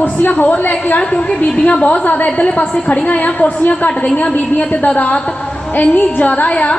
ਕੁਰਸੀਆਂ ਹੋਰ ਲੈ ਕੇ ਆਣ ਕਿਉਂਕਿ ਬੀਬੀਆਂ ਬਹੁਤ ਜ਼ਿਆਦਾ ਇੱਧਰਲੇ ਪਾਸੇ ਖੜੀਆਂ ਆ, ਕੁਰਸੀਆਂ ਘਟ ਗਈਆਂ ਬੀਬੀਆਂ ਤੇ ਦਾਦਾਤ ਇੰਨੀ ਜ਼ਿਆਦਾ ਆ।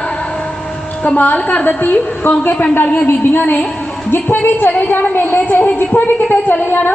ਕਮਾਲ ਕਰ ਦਿੱਤੀ, ਕੌਂਕੇ ਪਿੰਡ ਵਾਲੀਆਂ ਬੀਬੀਆਂ ਨੇ। ਜਿੱਥੇ ਵੀ ਚਲੇ ਜਾਣ ਮੇਲੇ 'ਚ, ਇਹ ਜਿੱਥੇ ਵੀ ਕਿਤੇ ਚਲੇ ਜਾਣ,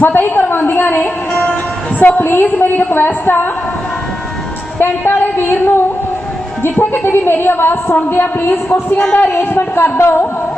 ਫਤਿਹ ਹੀ ਕਰਵਾਉਂਦੀਆਂ ਨੇ। ਸੋ ਪਲੀਜ਼ ਮੇਰੀ ਰਿਕੁਐਸਟ ਆ, ਟੈਂਟ ਵਾਲੇ ਵੀਰ ਨੂੰ, ਜਿੱਥੇ ਕਿਤੇ ਵੀ ਮੇਰੀ ਆਵਾਜ਼ ਸੁਣਦੇ ਆ ਪਲੀਜ਼ ਕੁਰਸੀਆਂ ਦਾ ਅਰੇਂਜਮੈਂਟ ਕਰ ਦਿਓ।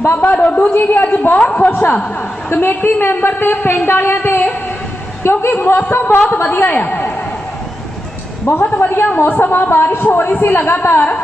ਬਾਬਾ ਡੋਡੂ ਜੀ ਵੀ ਅੱਜ ਬਹੁਤ ਖੁਸ਼ ਆ। ਕਮੇਟੀ ਮੈਂਬਰ ਤੇ ਪਿੰਡ ਵਾਲਿਆਂ ਤੇ, ਕਿਉਂਕਿ ਮੌਸਮ ਬਹੁਤ ਵਧੀਆ ਆ। ਬਹੁਤ ਵਧੀਆ ਮੌਸਮ ਆ, ਬਾਰਿਸ਼ ਹੋ ਰਹੀ ਸੀ ਲਗਾਤਾਰ।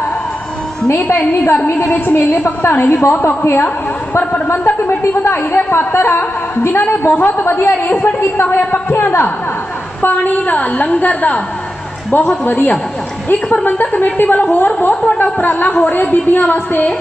ਨਹੀਂ ਤਾਂ ਇੰਨੀ ਗਰਮੀ ਦੇ ਵਿੱਚ ਮੇਲੇ ਭਗਤਾਣੇ ਵੀ ਬਹੁਤ ਔਖੇ ਆ। ਪਰ ਪ੍ਰਬੰਧਕ ਕਮੇਟੀ ਵਧਾਈ ਦੇ ਪਾਤਰ ਆ, ਜਿਨ੍ਹਾਂ ਨੇ ਬਹੁਤ ਵਧੀਆ ਅਰੇਂਜਮੈਂਟ ਕੀਤਾ ਹੋਇਆ ਪੱਖਿਆਂ ਦਾ, ਪਾਣੀ ਦਾ, ਲੰਗਰ ਦਾ। ਬਹੁਤ ਵਧੀਆ। ਇੱਕ ਪ੍ਰਬੰਧਕ ਕਮੇਟੀ ਵੱਲੋਂ ਹੋਰ ਬਹੁਤ ਵੱਡਾ ਉਪਰਾਲਾ ਹੋ ਰਿਹਾ ਬੀਬੀਆਂ ਵਾਸਤੇ।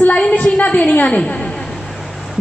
ਸਿਲਾਈ ਮਸ਼ੀਨਾਂ ਦੇਣੀਆਂ ਨੇ।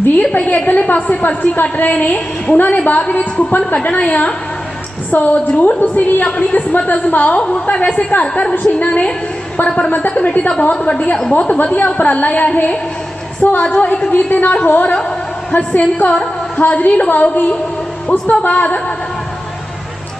20 ਰੁਪਏ ਇੱਧਰਲੇ ਪਾਸੇ ਪਰਚੀ ਕੱਟ ਰਹੇ ਨੇ। ਉਹਨਾਂ ਨੇ ਬਾਅਦ ਵਿੱਚ ਕੂਪਨ ਕੱਢਣਾ ਆ। ਸੋ ਜਰੂਰ ਤੁਸੀਂ ਵੀ ਆਪਣੀ ਕਿਸਮਤ ਅਜ਼ਮਾਓ। ਹੁਣ ਤਾਂ ਵੈਸੇ ਘਰ ਘਰ ਮਸ਼ੀਨਾਂ ਨੇ, ਪਰ ਪ੍ਰਬੰਧਕ ਕਮੇਟੀ ਦਾ ਬਹੁਤ ਵੱਡੀਆ ਬਹੁਤ ਵਧੀਆ ਉਪਰਾਲਾ ਆ ਇਹ। ਸੋ ਆਜੋ ਇੱਕ ਗੀਤ ਦੇ ਨਾਲ ਹੋਰ। ਹਰਸੇਨ ਕੌਰ ਹਾਜ਼ਰੀ ਲਵਾਓਗੀ ਉਸ ਤੋਂ ਬਾਅਦ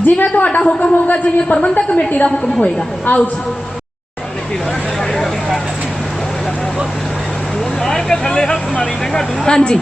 ਜਿਵੇਂ ਤੁਹਾਡਾ ਹੁਕਮ ਹੋਊਗਾ, ਜਿਵੇਂ ਪ੍ਰਬੰਧਕ ਕਮੇਟੀ ਦਾ ਹੁਕਮ ਹੋਏਗਾ। ਆਓ ਜੀ ਮਾਰ ਕੇ ਥੱਲੇ ਹੱਥ ਮਾਰੀ ਜਾਂਗਾ ਡੂੰਗਾ ਹਾਂਜੀ।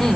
ਹੂੰ।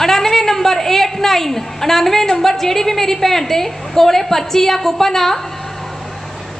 99 ਨੰਬਰ 89 99 ਨੰਬਰ ਜਿਹੜੀ ਵੀ ਮੇਰੀ ਭੈਣ ਦੇ ਕੋਲੇ ਪਰਚੀ ਆ ਕੂਪਨ ਆ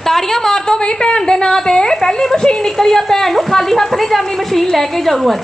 ਤਾੜੀਆਂ ਮਾਰ ਦੋ ਬਈ ਭੈਣ ਦੇ ਨਾਂ ਤੇ। ਪਹਿਲੀ ਮਸ਼ੀਨ ਨਿਕਲੀ ਆ ਭੈਣ ਨੂੰ ਖਾਲੀ ਹੱਥ ਨਹੀਂ ਜਾਂਦੀ ਮਸ਼ੀਨ ਲੈ ਕੇ ਜਾਊ ਅੱਜ।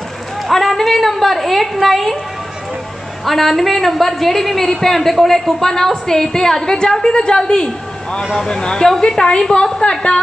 99 ਨੰਬਰ 89 99 ਨੰਬਰ ਜਿਹੜੀ ਵੀ ਮੇਰੀ ਭੈਣ ਦੇ ਕੋਲੇ ਕੂਪਨ ਆ ਉਹ ਸਟੇਜ ਤੇ ਆ ਜਾਵੇ ਜਲਦੀ ਤੋਂ ਜਲਦੀ। ਆ ਜਾਵੇ ਨਾ। ਕਿਉਂਕਿ ਟਾਈਮ ਬਹੁਤ ਘੱਟ ਆ।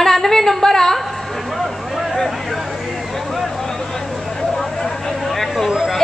ਅਣਾਨਵੇਂ ਨੰਬਰ ਆ।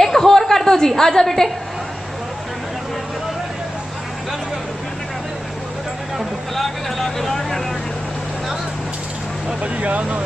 ਇੱਕ ਹੋਰ ਕਰ। ਦਿਓ ਜੀ ਆ ਜਾ ਬੇਟੇ।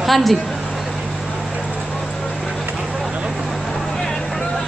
ਹਾਂਜੀ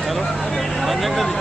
ਚਲੋ ਅੰਜੰਗਾ ਜੀ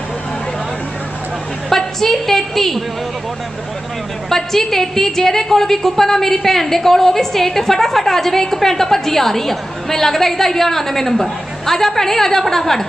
25 33 ਉਹ ਤਾਂ ਬਹੁਤ ਟਾਈਮ ਤੇ ਪਹੁੰਚਣਾ ਹੁੰਦੇ 25 33 ਜਿਹਦੇ ਕੋਲ ਵੀ ਕੂਪਨ ਆ, ਮੇਰੀ ਭੈਣ ਦੇ ਕੋਲ, ਉਹ ਵੀ ਸਟੇਜ ਫਟਾਫਟ ਆ ਜਾਵੇ, ਇੱਕ ਭੈਣ ਤਾਂ ਭੱਜੀ ਆ ਰਹੀ ਆ। ਮੈਨੂੰ ਲੱਗਦਾ ਇਹਦਾ ਹੀ 99 ਨੰਬਰ ਆ ਜਾ ਭੈਣੇ, ਆ ਜਾ ਫਟਾਫਟ।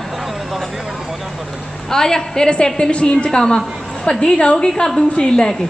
ਆ ਜਾ, ਤੇਰੇ ਸਿਰ ਤੇ ਮਸ਼ੀਨ ਚਕਾਵਾਂ। ਭੱਜੀ ਜਾਊਗੀ ਘਰ ਦੀ ਮਸ਼ੀਨ ਲੈ ਕੇ।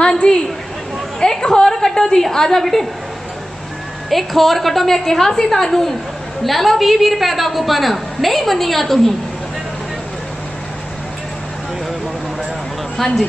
ਹਾਂਜੀ, ਇੱਕ ਹੋਰ ਕੱਢੋ ਜੀ, ਆ ਜਾ ਬੇਟੇ। ਇੱਕ ਹੋਰ ਕੱਢੋ, ਮੈਂ ਕਿਹਾ ਸੀ ਤੁਹਾਨੂੰ। ਲੈ ਲਓ 20 20 ਰੁਪਏ ਦਾ ਕੂਪਨ। ਨਹੀਂ ਮੰਨੀਆਂ ਤੁਸੀਂ। ਹਾਂਜੀ।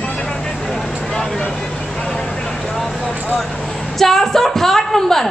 468 ਨੰਬਰ।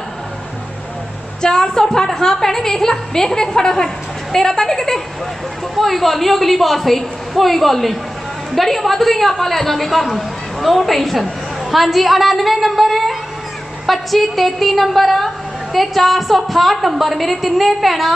468 ਹਾਂ ਭੈਣੇ, ਵੇਖ ਲੈ, ਵੇਖ ਵੇਖ ਫਟਾਫਟ। ਤੇਰਾ ਤਾਂ ਨਹੀਂ ਕਿਤੇ? ਕੋਈ ਗੱਲ ਨਹੀਂ ਅਗਲੀ ਵਾਰ ਸਹੀ। ਕੋਈ ਗੱਲ ਨਹੀਂ ਗੜੀਆਂ ਵੱਧ ਗਈਆਂ, ਆਪਾਂ ਲੈ ਜਾਾਂਗੇ ਘਰ ਨੂੰ। ਨੋ ਟੈਨਸ਼ਨ ਹਾਂਜੀ 99 ਨੰਬਰ 25 33 ਨੰਬਰ ਤੇ 468 ਨੰਬਰ। ਮੇਰੇ ਤਿੰਨੇ ਭੈਣਾਂ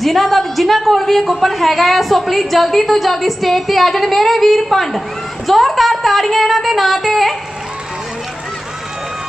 ਜਿਨ੍ਹਾਂ ਦਾ ਜਿਨ੍ਹਾਂ ਕੋਲ ਵੀ ਇਹ ਕੂਪਨ ਹੈਗਾ ਆ, ਸੋ ਪਲੀਜ਼ ਜਲਦੀ ਤੋਂ ਜਲਦੀ ਸਟੇਜ ਤੇ ਆ ਜਾਣ। ਮੇਰੇ ਵੀਰ ਪੰਡ, ਜ਼ੋਰਦਾਰ ਤਾੜੀਆਂ ਇਹਨਾਂ ਦੇ ਨਾਂ ਤੇ।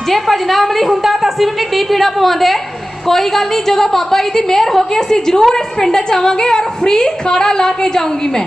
ਜੇ ਭਜਨਾ ਅਮਲੀ ਹੁੰਦਾ ਤਾਂ ਅਸੀਂ ਵੀ ਢਿੱਡੀ ਪੀੜਾ ਪਵਾਉਂਦੇ। ਕੋਈ ਗੱਲ ਨਹੀਂ, ਜਦੋਂ ਬਾਬਾ ਜੀ ਦੀ ਮਿਹਰ ਹੋ ਗਈ, ਅਸੀਂ ਜ਼ਰੂਰ ਇਸ ਪਿੰਡ ਚ ਆਵਾਂਗੇ ਔਰ ਫ੍ਰੀ ਖਾੜਾ ਲਾ ਕੇ ਜਾਊਂਗੀ ਮੈਂ।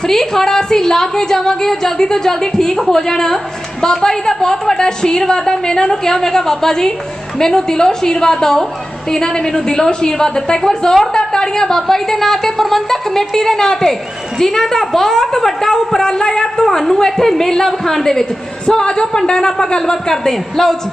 ਫ੍ਰੀ ਖਾਣਾ ਅਸੀਂ ਲਾ ਕੇ ਜਾਵਾਂਗੇ, ਉਹ ਜਲਦੀ ਤੋਂ ਜਲਦੀ ਠੀਕ ਹੋ ਜਾਣਾ। ਬਾਬਾ ਜੀ ਦਾ ਬਹੁਤ ਵੱਡਾ ਆਸ਼ੀਰਵਾਦ ਆ। ਮੈਂ ਇਹਨਾਂ ਨੂੰ ਕਿਹਾ, ਮੈਂ ਕਿਹਾ, ਬਾਬਾ ਜੀ, ਮੈਨੂੰ ਦਿਲੋਂ ਆਸ਼ੀਰਵਾਦ ਦਿਓ ਤੇ ਇਹਨਾਂ ਨੇ ਮੈਨੂੰ ਦਿਲੋਂ ਆਸ਼ੀਰਵਾਦ ਦਿੱਤਾ। ਇੱਕ ਵਾਰ ਜ਼ੋਰਦਾਰ ਤਾੜੀਆਂ ਬਾਬਾ ਜੀ ਦੇ ਨਾਂ ਤੇ ਪ੍ਰਬੰਧਕ ਕਮੇਟੀ ਦੇ ਨਾਂ ਤੇ ਜਿਨ੍ਹਾਂ ਦਾ ਬਹੁਤ ਵੱਡਾ ਉਪਰਾਲਾ ਆ ਤੁਹਾਨੂੰ ਇੱਥੇ ਮੇਲਾ ਵਿਖਾਣ ਦੇ ਵਿੱਚ। ਸੋ ਆਜੋ ਪੰਡਾਂ ਨਾਲ ਆਪਾਂ ਗੱਲਬਾਤ ਕਰਦੇ ਹਾਂ। ਲਓ ਜੀ।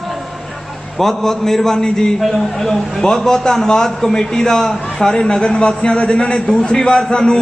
ਬਹੁਤ ਬਹੁਤ ਮਿਹਰਬਾਨੀ ਜੀ। ਬਹੁਤ ਬਹੁਤ ਧੰਨਵਾਦ ਕਮੇਟੀ ਦਾ ਸਾਰੇ ਨਗਰ ਨਿਵਾਸੀਆਂ ਦਾ ਜਿਨ੍ਹਾਂ ਨੇ ਦੂਸਰੀ ਵਾਰ ਸਾਨੂੰ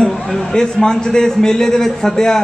ਇਸ ਮੰਚ ਦੇ ਇਸ ਮੇਲੇ ਦੇ ਵਿੱਚ ਸੱਦਿਆ।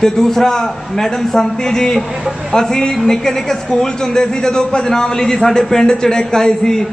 ਤੇ ਦੂਸਰਾ ਮੈਡਮ ਸੰਤੀ ਜੀ ਅਸੀਂ ਨਿੱਕੇ ਨਿੱਕੇ ਸਕੂਲ ਚ ਹੁੰਦੇ ਸੀ ਜਦੋਂ ਭਜਨਾਵਲੀ ਜੀ ਸਾਡੇ ਪਿੰਡ ਚੜੈਕ ਆਏ ਸੀ।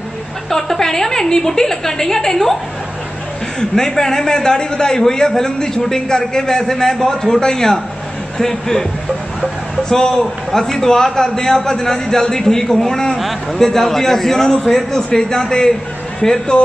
ਟੁੱਟ ਪੈਣਿਆ ਮੈਂ ਇੰਨੀ ਬੁੱਢੀ ਲੱਗਣ ਡਈ ਆ ਤੈਨੂੰ। ਨਹੀਂ ਭੈਣੇ ਮੈਂ ਦਾੜੀ ਵਧਾਈ ਹੋਈ ਹੈ ਫਿਲਮ ਦੀ ਸ਼ੂਟਿੰਗ ਕਰਕੇ ਵੈਸੇ ਮੈਂ ਬਹੁਤ ਛੋਟਾ ਹੀ ਆ। ਸੋ ਅਸੀਂ ਦੁਆ ਕਰਦੇ ਹਾਂ ਭਜਨਾ ਜੀ ਜਲਦੀ ਠੀਕ ਹੋਣ ਤੇ ਜਲਦੀ ਅਸੀਂ ਉਹਨਾਂ ਨੂੰ ਫੇਰ ਤੋਂ ਸਟੇਜਾਂ ਤੇ ਫੇਰ ਤੋਂ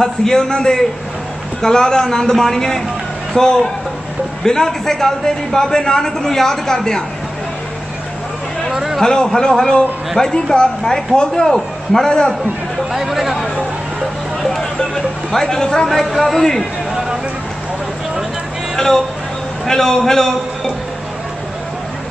ਹੱਸੀਏ ਉਹਨਾਂ ਦੇ ਕਲਾ ਦਾ ਆਨੰਦ ਮਾਣੀਏ। ਸੋ ਬਿਨਾਂ ਕਿਸੇ ਗੱਲ ਦੇ ਜੀ ਬਾਬੇ ਨਾਨਕ ਨੂੰ ਯਾਦ ਕਰਦੇ ਹਾਂ। ਹੈਲੋ ਹੈਲੋ ਹੈਲੋ ਬਾਈ ਜੀ ਮਾਈਕ ਖੋਲ ਦਿਓ। ਮੜਾ ਜਾ ਭਾਈ ਦੂਸਰਾ ਮਾਈਕ ਕਰਾ ਦਿਓ ਜੀ। Hello hello hello.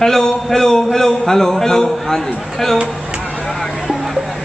Hello hello hello. Hello ਹਾਂਜੀ। Hello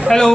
hello.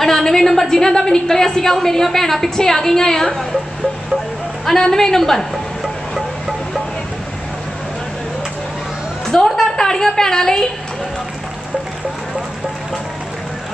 99 ਨੰਬਰ ਜਿਨ੍ਹਾਂ ਦਾ ਵੀ ਨਿਕਲਿਆ ਸੀਗਾ ਉਹ ਮੇਰੀਆਂ ਭੈਣਾਂ ਪਿੱਛੇ ਆ ਗਈਆਂ ਆ। 99 ਨੰਬਰ। ਜ਼ੋਰਦਾਰ ਤਾੜੀਆਂ ਭੈਣਾਂ ਲਈ।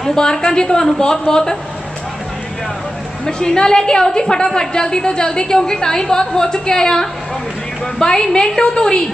ਮੁਬਾਰਕਾਂ ਜੀ ਤੁਹਾਨੂੰ ਬਹੁਤ ਬਹੁਤ। ਮਸ਼ੀਨਾਂ ਲੈ ਕੇ ਆਓ ਜੀ ਫਟਾਫਟ, ਜਲਦੀ ਤੋਂ ਜਲਦੀ, ਕਿਉਂਕਿ ਟਾਈਮ ਬਹੁਤ ਹੋ ਚੁੱਕਿਆ ਆ। ਬਾਈ ਮਿੰਟੂ ਧੂਰੀ।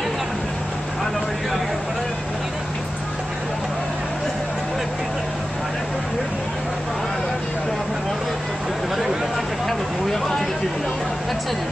ਅੱਛਾ ਜੀ।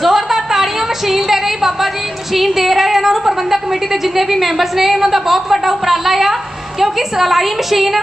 ਜ਼ੋਰਦਾਰ ਤਾੜੀਆਂ ਮਸ਼ੀਨ ਦੇ ਰਹੀ ਬਾਬਾ ਜੀ। ਮਸ਼ੀਨ ਦੇ ਰਹੇ ਇਹਨਾਂ ਨੂੰ, ਪ੍ਰਬੰਧਕ ਕਮੇਟੀ ਦੇ ਜਿੰਨੇ ਵੀ ਮੈਂਬਰਸ ਨੇ, ਉਹਨਾਂ ਦਾ ਬਹੁਤ ਵੱਡਾ ਉਪਰਾਲਾ ਆ ਕਿਉਂਕਿ ਸਿਲਾਈ ਮਸ਼ੀਨ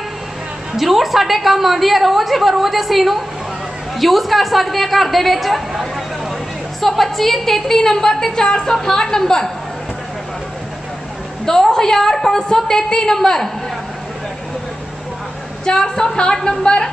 ਜ਼ਰੂਰ ਸਾਡੇ ਕੰਮ ਆਉਂਦੀ ਹੈ, ਰੋਜ਼ ਬਰੋਜ਼ ਅਸੀਂ ਇਹਨੂੰ ਯੂਜ਼ ਕਰ ਸਕਦੇ ਹਾਂ ਘਰ ਦੇ ਵਿੱਚ। ਸੋ 25 33 ਨੰਬਰ ਤੇ 468 ਨੰਬਰ। 2533 ਨੰਬਰ। 468 ਨੰਬਰ।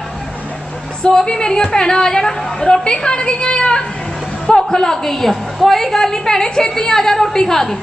ਸੋ ਵੀ ਮੇਰੀਆਂ ਭੈਣਾਂ ਆ ਜਾਣਾ। ਰੋਟੀ ਖਾਣ ਗਈਆਂ ਆ? ਭੁੱਖ ਲੱਗ ਗਈ ਆ। ਕੋਈ ਗੱਲ ਨਹੀਂ, ਭੈਣੇ, ਛੇਤੀ ਆ ਜਾ, ਰੋਟੀ ਖਾ ਕੇ।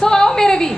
ਸੋ ਆਓ ਮੇਰੇ ਵੀ।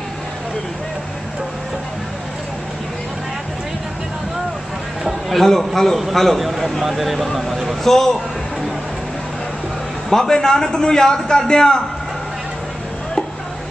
ਹੈਲੋ ਹੈਲੋ ਹੈਲੋ ਸੋ ਬਾਬੇ ਨਾਨਕ ਨੂੰ ਯਾਦ ਕਰਦਿਆਂ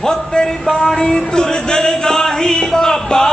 ਹੋ। ਤੇਰੀ ਬਾਣੀ ਤੁਰ ਦਰਗਾਹੀ ਬਾਬਾ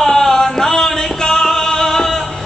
ਨਾਨਕਾ।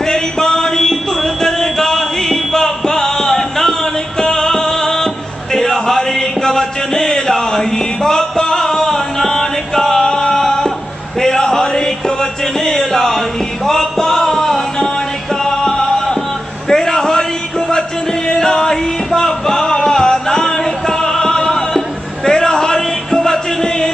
ਤੇਰੀ ਬਾਣੀ ਤੁਰ ਦਰਗਾਹੀ ਬਾਬਾ ਨਾਨਕਾ। ਤੇਰਾ ਹਰ ਇੱਕ ਵਚਨ ਲਾਹੀ ਬਾਬਾ ਨਾਨਕਾ। ਤੇਰਾ ਹਰ ਇੱਕ ਵਚਨ ਲਾਹੀ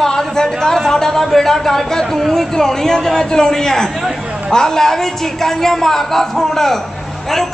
ਆਵਾਜ਼ ਸੈੱਟ ਕਰ ਸਾਡਾ ਤਾਂ ਬੇੜਾ ਕਰਕੇ ਤੂੰ ਹੀ ਚਲਾਉਣੀ ਆ ਜਿਵੇਂ ਚਲਾਉਣੀ ਆ। ਆ ਲੈ ਵੀ ਚੀਕਾਂ ਜੀਆਂ ਮਾਰਦਾ ਸਾਊਂਡ ਇਹਨੂੰ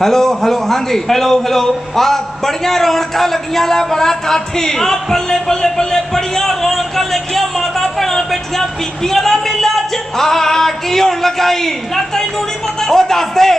ਹੈਲੋ ਹੈਲੋ ਹਾਂਜੀ। Hello hello. ਆ ਬੜੀਆਂ ਰੌਣਕਾਂ ਲੱਗੀਆਂ ਲੈ ਬੜਾ ਕਾਠੀ। ਆ ਬੱਲੇ ਬੱਲੇ ਬੱਲੇ ਬੜੀਆਂ ਰੌਣਕਾਂ ਲੱਗੀਆਂ ਮਾਤਾ ਭੈਣਾਂ ਬੈਠੀਆਂ ਬੀਬੀਆਂ ਦਾ ਮੇਲਾ ਅੱਜ। ਆ ਕੀ ਹੋਣ ਲਗਾਈ ਨਾ ਤੈਨੂੰ ਨਹੀਂ ਪਤਾ। ਉਹ ਦੱਸ ਦੇ।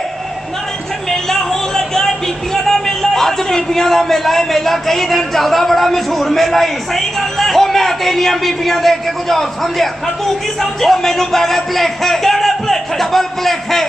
ਹੈ, ਬੀਬੀਆਂ ਦਾ ਮੇਲਾ ਹੈ ਅੱਜ ਬੀਬੀਆਂ ਦਾ ਮੇਲਾ ਕਈ ਦਿਨ ਚੱਲਦਾ ਬੜਾ ਮਸ਼ਹੂਰ ਮੇਲਾ ਹੀ ਸਹੀ ਗੱਲ ਹੈ। ਉਹ ਮੈਂ ਤੇਰੀਆਂ ਬੀਬੀਆਂ ਦੇਖ ਕੇ ਕੁਝ ਹੋਰ ਸਮਝਿਆ। ਨਾ ਤੂੰ ਕੀ ਸਮਝਿਆ? ਉਹ ਮੈਨੂੰ ਪੈ ਗਏ ਭਲੇਖੇ। ਕਿਹੜੇ ਭਲੇਖੇ? ਡਬਲ ਭਲੇਖੇ?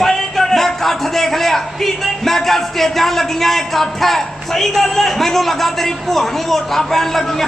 ਮੈਂ ਇਕੱਠ ਦੇਖ ਲਿਆ। ਮੈਂ ਕਿਹਾ ਸਟੇਜਾਂ ਲੱਗੀਆਂ ਇਹ ਇਕੱਠ ਹੈ। ਸਹੀ ਗੱਲ ਹੈ। ਮੈਨੂੰ ਲੱਗਾ ਤੇਰੀ ਭੂਆ ਨੂੰ ਵੋਟਾਂ ਪੈਣ ਲੱਗੀਆਂ।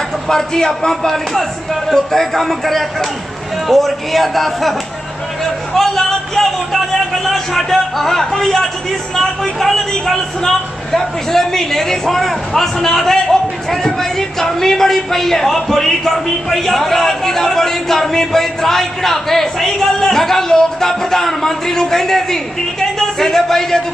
ਇੱਕ ਪਰਚੀ ਆਪਾਂ ਪਾ ਲਈ। ਉੱਤੇ ਕੰਮ ਕਰਿਆ ਕਰਾਂ। ਹੋਰ ਕੀ ਆ ਦੱਸ। ਉਹ ਲਾਂਤੀਆਂ ਵੋਟਾਂ ਦੀਆਂ ਗੱਲਾਂ ਛੱਡ। ਆਹਾ। ਕੋਈ ਅੱਜ ਦੀ ਸੁਣਾ ਕੋਈ ਕੱਲ ਦੀ ਗੱਲ ਸੁਣਾ। ਤੇ ਪਿਛਲੇ ਮਹੀਨੇ ਦੀ ਸੁਣ। ਆ ਸੁਣਾ ਦੇ। ਉਹ ਪਿੱਛੇ ਦੇ ਬਾਈ ਜੀ ਗਰਮੀ ਬੜੀ ਪਈ ਹੈ ਆ ਬੜੀ ਗਰਮੀ ਪਈ ਆ ਮਹਾਰਾਜ ਜੀ ਦਾ ਬੜੀ ਗਰਮੀ ਪਈ ਤਰਾਈ ਕਢਾਤੇ ਸਹੀ ਗੱਲ ਹੈ ਮੈਂ ਕਿਹਾ ਲੋਕ ਤਾਂ ਪ੍ਰਧਾਨ ਮੰਤਰੀ ਨੂੰ ਕਹਿੰਦੇ ਸੀ। ਕੀ ਕਹਿੰਦੇ ਸੀ? ਕਹਿੰਦੇ ਬਾਈ ਜੇ ਤੂੰ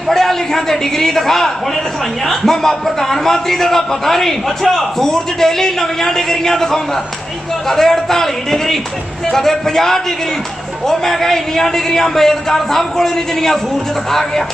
ਪੜਿਆ ਲਿਖਿਆ ਤੇ ਡਿਗਰੀ ਦਿਖਾ। ਹੁਣੇ ਦਿਖਾਈਆਂ। ਮੈਂ ਮਾ ਪ੍ਰਧਾਨ ਮੰਤਰੀ ਦਾ ਤਾਂ ਪਤਾ ਨਹੀਂ। ਅੱਛਾ। ਸੂਰਜ ਡੇਲੀ ਨਵੀਆਂ ਡਿਗਰੀਆਂ ਦਿਖਾਉਂਦਾ। ਸਹੀ ਗੱਲ ਕਦੇ 48 ਡਿਗਰੀ ਕਦੇ 50 ਡਿਗਰੀ। ਉਹ ਮੈਂ ਕਿਹਾ ਇੰਨੀਆਂ ਡਿਗਰੀਆਂ ਅੰਬੇਦਕਰ ਸਾਹਿਬ ਕੋਲੇ ਨਹੀਂ ਜਿੰਨੀਆਂ ਸੂਰਜ ਦਿਖਾ ਗਿਆ।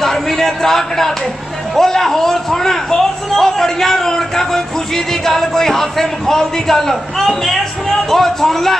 ਗਰਮੀ ਨੇ ਤਰਾ ਕਢਾਤੇ ਉਹ ਲੈ ਹੋਰ ਸੁਣ। ਹੋਰ ਸੁਣਾ। ਉਹ ਬੜੀਆਂ ਰੌਣਕਾਂ ਕੋਈ ਖੁਸ਼ੀ ਦੀ ਗੱਲ ਕੋਈ ਹਾਸੇ ਮਖੌਲ ਦੀ ਗੱਲ। ਆ ਮੈਂ ਸੁਣਿਆ ਤੂੰ। ਉਹ ਸੁਣ ਲੈ।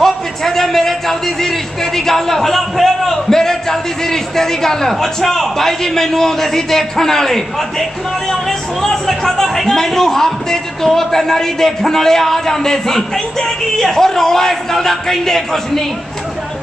ਉਹ ਪਿੱਛੇ ਜੇ ਮੇਰੇ ਚੱਲਦੀ ਸੀ ਰਿਸ਼ਤੇ ਦੀ ਗੱਲ। ਭਲਾ ਫੇਰ। ਮੇਰੇ ਚੱਲਦੀ ਸੀ ਰਿਸ਼ਤੇ ਦੀ ਗੱਲ। ਅੱਛਾ। ਬਾਈ ਜੀ ਮੈਨੂੰ ਆਉਂਦੇ ਸੀ ਦੇਖਣ ਵਾਲੇ। ਆ ਦੇਖਣ ਵਾਲੇ ਆਉਣੇ ਸੋਹਣਾ ਸੁਨੱਖਾ ਤਾਂ ਹੈਗਾ। ਮੈਨੂੰ ਹਫ਼ਤੇ 'ਚ ਦੋ ਤਿੰਨ ਵਾਰੀ ਦੇਖਣ ਵਾਲੇ ਆ ਜਾਂਦੇ ਸੀ। ਕਹਿੰਦੇ ਕੀ ਹੈ? ਉਹ ਰੌਲਾ ਇਸ ਗੱਲ ਦਾ ਕਹਿੰਦੇ ਕੁਛ ਨਹੀਂ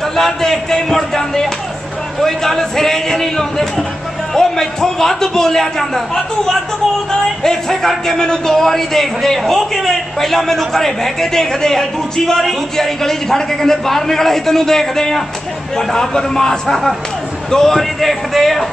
ਕੱਲਾ ਦੇਖ ਕੇ ਹੀ ਮੁੜ ਜਾਂਦੇ ਆ। ਕੋਈ ਗੱਲ ਸਿਰੇ ਜੇ ਨਹੀਂ ਲਾਉਂਦੇ। ਉਹ ਮੈਥੋਂ ਵੱਧ ਬੋਲਿਆ ਜਾਂਦਾ। ਆ ਤੂੰ ਵੱਧ ਬੋਲਦਾ ਹੈ ਇਸੇ ਕਰਕੇ ਮੈਨੂੰ ਦੋ ਵਾਰੀ ਦੇਖਦੇ ਆ। ਉਹ ਕਿਵੇਂ? ਪਹਿਲਾਂ ਮੈਨੂੰ ਘਰੇ ਬਹਿ ਕੇ ਦੇਖਦੇ ਆ। ਦੂਜੀ ਵਾਰੀ? ਦੂਜੀ ਵਾਰੀ ਗਲੀ 'ਚ ਖੜ ਕੇ ਕਹਿੰਦੇ ਬਾਹਰ ਨਿਕਲ ਅਸੀਂ ਤੈਨੂੰ ਦੇਖਦੇ ਆ। ਵੱਡਾ ਬਦਮਾਸ਼ ਆ। ਦੋ ਵਾਰੀ ਦੇਖਦੇ ਆ।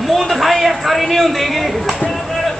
ਮੂੰਹ ਦਿਖਾਈ ਇੱਕ ਵਾਰੀ ਨਹੀਂ ਹੁੰਦੀਗੀ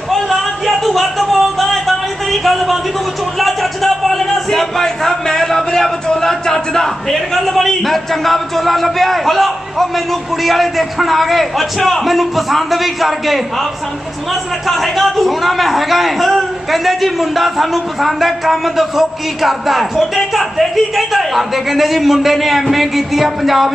ਉਹ ਲਾਂਤੀਆ ਤੂੰ ਵੱਧ ਬੋਲਦਾ ਹੈ ਹੀ ਤੇਰੀ ਗੱਲ ਬੰਦੀ ਤੂੰ ਵਿਚੋਲਾ ਚੱਜ ਦਾ ਪਾਲਣਾ ਸੀ। ਤੇ ਭਾਈ ਸਾਹਿਬ ਮੈਂ ਲੱਭ ਲਿਆ ਵਿਚੋਲਾ ਚੱਜ ਦਾ। ਫੇਰ ਗੱਲ ਬਣੀ। ਮੈਂ ਚੰਗਾ ਵਿਚੋਲਾ ਲੱਭਿਆ ਏ। ਹਲੋ। ਉਹ ਮੈਨੂੰ ਕੁੜੀ ਵਾਲੇ ਦੇਖਣ ਆ ਗਏ। ਅੱਛਾ। ਮੈਨੂੰ ਪਸੰਦ ਵੀ ਕਰ ਗਏ। ਆਪ ਸੰਤ ਸੁਣਾ ਸੁਨੱਖਾ ਹੈਗਾ ਤੂੰ। ਸੋਹਣਾ ਮੈਂ ਹੈਗਾ ਏ। ਹਾਂ। ਕਹਿੰਦੇ ਜੀ ਮੁੰਡਾ ਸਾਨੂੰ ਪਸੰਦ ਹੈ। ਕੰਮ ਦੱਸੋ ਕੀ ਕਰਦਾ ਹੈ। ਤੁਹਾਡੇ ਘਰ ਦੇ ਕੀ ਕਹਿੰਦਾ ਏ? ਕਰਦੇ ਕਹਿੰਦੇ ਜੀ ਮੁੰਡੇ ਨੇ ਐਮਏ ਕੀਤੀ ਆ ਪੰਜਾਬ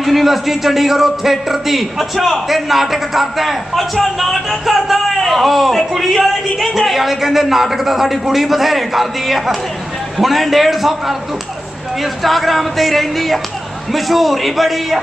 ਯੂਨੀਵਰਸਿਟੀ ਚੰਡੀਗੜ੍ਹੋਂ ਥੀਏਟਰ ਦੀ। ਅੱਛਾ। ਤੇ ਨਾਟਕ ਕਰਦਾ ਹੈ। ਅੱਛਾ ਨਾਟਕ ਕਰਦਾ ਆਹੋ। ਤੇ ਕੁੜੀ ਵਾਲੇ ਕੀ ਕਹਿੰਦੇ? ਕੁੜੀ ਵਾਲੇ ਕਹਿੰਦੇ ਨਾਟਕ ਤਾਂ ਸਾਡੀ ਕੁੜੀ ਬਥੇਰੇ ਕਰਦੀ ਆ। ਹੁਣੇ 150 ਕਰ ਇੰਸਟਾਗ੍ਰਾਮ ਤੇ ਹੀ ਰਹਿੰਦੀ ਆ। ਮਸ਼ਹੂਰ ਹੀ ਬੜੀ ਆ।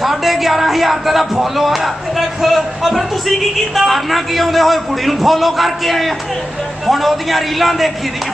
11500 ਤੇ ਦਾ ਫੋਲੋਅਰ ਆ। ਦੇਖ ਆ ਫਿਰ ਤੁਸੀਂ ਕੀ ਕੀਤਾ? ਕਰਨਾ ਕੀ ਆਉਂਦੇ ਹੋਏ? ਕੁੜੀ ਨੂੰ ਫੋਲੋ ਕਰਕੇ ਆਏ ਆ। ਹੁਣ ਉਹਦੀਆਂ ਰੀਲਾਂ ਦੇਖੀ ਦੀਆਂ।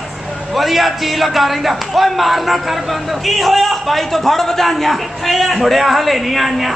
ਵਧੀਆ ਚੀਜ਼ ਲੱਗਾ ਰਹਿੰਦਾ। ਓਏ ਮਾਰਨਾ ਕਰ ਬੰਦ। ਕੀ ਹੋਇਆ? ਬਾਈ ਤੋਂ ਫੜ ਵਧਾਈਆਂ। ਕਿੱਥੇ ਆ? ਮੁੜਿਆ ਹਲੇ ਨਹੀਂ ਆਈਆਂ।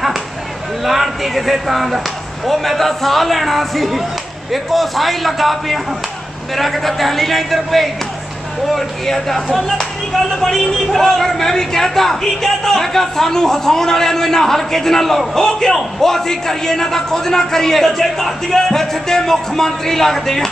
ਲਾਣਤੀ ਕਿਸੇ ਤਾਂ ਦਾ। ਉਹ ਮੈਂ ਤਾਂ ਸਾਹ ਲੈਣਾ ਸੀ। ਇੱਕੋ ਸਾਹ ਹੀ ਲੱਗਾ ਪਿਆ। ਮੇਰਾ ਕਿਤੇ ਦਹਲੀ ਨਾ ਇੱਧਰ ਭੇਜ। ਹੋਰ ਕੀ ਹੈ ਦੱਸ। ਚੱਲ ਤੇਰੀ ਗੱਲ ਬਣੀ ਨਹੀਂ ਫਿਰ। ਫਿਰ ਮੈਂ ਵੀ ਕਹਿਤਾ। ਕੀ ਕਹਤਾ? ਮੈਂ ਕਿਹਾ ਸਾਨੂੰ ਹਸਾਉਣ ਵਾਲਿਆਂ ਨੂੰ ਇੰਨਾ ਹਲਕੇ 'ਚ ਨਾ ਲਓ। ਉਹ ਕਿਉਂ? ਉਹ ਅਸੀਂ ਕਰੀਏ ਨਾ ਤਾਂ ਕੁਝ ਨਾ ਕਰੀਏ। ਤੇ ਜੇ ਕਰ ਦਈਏ ਫਿਰ ਸਿੱਧੇ ਮੁੱਖ ਮੰਤਰੀ ਲੱਗਦੇ ਆ।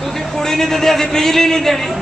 ਤੁਸੀਂ ਕੁੜੀ ਨਹੀਂ ਦਿੰਦੇ ਅਸੀਂ ਬਿਜਲੀ ਨਹੀਂ ਦੇਣੀ।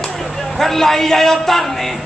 ਫਿਰ ਲਾਈ ਜਾਇਓ ਧਰਨੇ।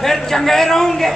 ਫਿਰ ਚੰਗੇ ਰਹੋਗੇ।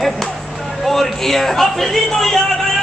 ਹੋਰ ਕੀ ਹੈ ਆ ਬਿਜਲੀ ਤੋਂ ਯਾਦ ਆਇਆ।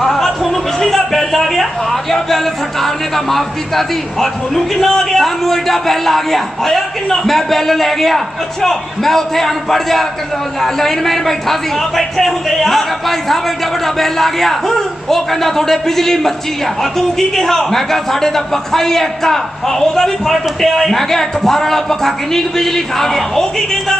ਆ ਤੁਹਾਨੂੰ ਬਿਜਲੀ ਦਾ ਬਿੱਲ ਆ ਗਿਆ? ਆ ਗਿਆ ਬਿੱਲ ਸਰਕਾਰ ਨੇ ਤਾਂ ਮਾਫ ਕੀਤਾ ਸੀ। ਆ ਤੁਹਾਨੂੰ ਕਿੰਨਾ ਆ ਗਿਆ? ਸਾਨੂੰ ਐਡਾ ਬਿੱਲ ਆ ਗਿਆ। ਆਇਆ ਕਿੰਨਾ? ਮੈਂ ਬਿੱਲ ਲੈ ਗਿਆ। ਅੱਛਾ। ਮੈਂ ਉੱਥੇ ਅਨਪੜ੍ਹ ਜਿਹਾ ਲਾਈਨਮੈਨ ਬੈਠਾ ਸੀ। ਆ ਬੈਠੇ ਹੁੰਦੇ ਆ। ਮੈਂ ਕਿਹਾ ਭਾਈ ਸਾਹਿਬ ਐਡਾ ਵੱਡਾ ਬਿੱਲ ਆ ਗਿਆ। ਉਹ ਕਹਿੰਦਾ ਤੁਹਾਡੇ ਬਿਜਲੀ ਮੱਚੀ ਆ। ਆ ਤੂੰ ਕੀ ਕਿਹਾ? ਮੈਂ ਕਿਹਾ ਸਾਡੇ ਤਾਂ ਪੱਖਾ ਹੀ ਇੱਕ ਆ। ਆ ਉਹਦਾ ਵੀ ਫਲ ਟੁੱਟਿਆ ਏ। ਮੈਂ ਕਿਹਾ ਇੱਕ ਫਾਰ ਵਾਲਾ ਪੱਖਾ ਕਿੰਨੀ ਕੁ ਬਿਜਲੀ ਖਾ ਗਿਆ? ਉਹ ਕੀ ਕਹਿੰਦਾ?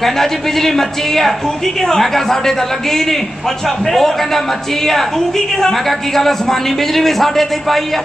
ਕਹਿੰਦਾ ਜੀ ਬਿਜਲੀ ਮੱਚੀ ਆ। ਤੂੰ ਕੀ ਕਿਹਾ? ਮੈਂ ਕਿਹਾ ਸਾਡੇ ਤਾਂ ਲੱਗੀ ਹੀ ਨਹੀਂ ਅੱਛਾ ਉਹ ਫਿਰ ਕਹਿੰਦਾ ਮੱਚੀ ਆ। ਤੂੰ ਕੀ ਕਿਹਾ? ਮੈਂ ਕਿਹਾ ਕੀ ਗੱਲ ਅਸਮਾਨੀ ਬਿਜਲੀ ਵੀ ਸਾਡੇ ਤੇ ਹੀ ਪਾਈ ਆ।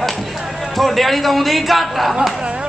ਤੁਹਾਡੇ ਵਾਲੀ ਤਾਂ ਆਉਂਦੀ ਹੀ ਘੱਟ ਆ।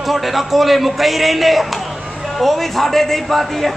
ਤੁਹਾਡੇ ਤਾਂ ਕੋਲੇ ਮੁੱਕੇ ਹੀ ਰਹਿੰਦੇ ਆ। ਉਹ ਵੀ ਸਾਡੇ ਤੇ ਹੀ ਪਾਤੀ ਆ।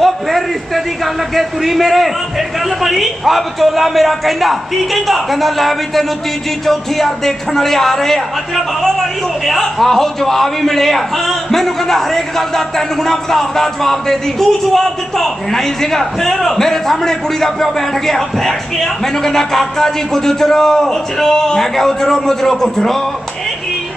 ਉਹ ਫਿਰ ਰਿਸ਼ਤੇ ਦੀ ਗੱਲ ਅੱਗੇ ਤੁਰੀ ਮੇਰੇ। ਆ ਫਿਰ ਗੱਲ ਬਣੀ। ਆ ਵਿਚੋਲਾ ਮੇਰਾ ਕਹਿੰਦਾ। ਕੀ ਕਹਿੰਦਾ? ਕਹਿੰਦਾ ਲੈ ਵੀ ਤੈਨੂੰ ਤੀਜੀ ਚੌਥੀ ਯਾਰ ਦੇਖਣ ਵਾਲੇ ਆ ਰਹੇ ਆ। ਆ ਤੇਰਾ ਬਾਵਾ ਵਾਲੀ ਹੋ ਗਿਆ। ਆਹੋ ਜਵਾਬ ਹੀ ਮਿਲੇ ਆ। ਹਾਂ। ਮੈਨੂੰ ਕਹਿੰਦਾ ਹਰੇਕ ਗੱਲ ਦਾ ਤਿੰਨ ਗੁਣਾ ਵਧਾ ਵਧਾ ਜਵਾਬ ਦੇ ਦੀ। ਤੂੰ ਜਵਾਬ ਦਿੱਤਾ। ਦੇਣਾ ਹੀ ਸੀਗਾ। ਫਿਰ? ਮੇਰੇ ਸਾਹਮਣੇ ਕੁੜੀ ਦਾ ਪਿਓ ਬੈਠ ਆ ਗਿਆ ਬੈਠ ਗਿਆ। ਮੈਨੂੰ ਕਹਿੰਦਾ ਕਾਕਾ ਜੀ ਕੁਝ ਉਚਰੋ। ਉਹ ਚਲੋ ਮੈਂ ਕਿਹਾ ਉਚਰੋ ਮੁਚਰੋ ਕੁਚਰੋ। ਇਹ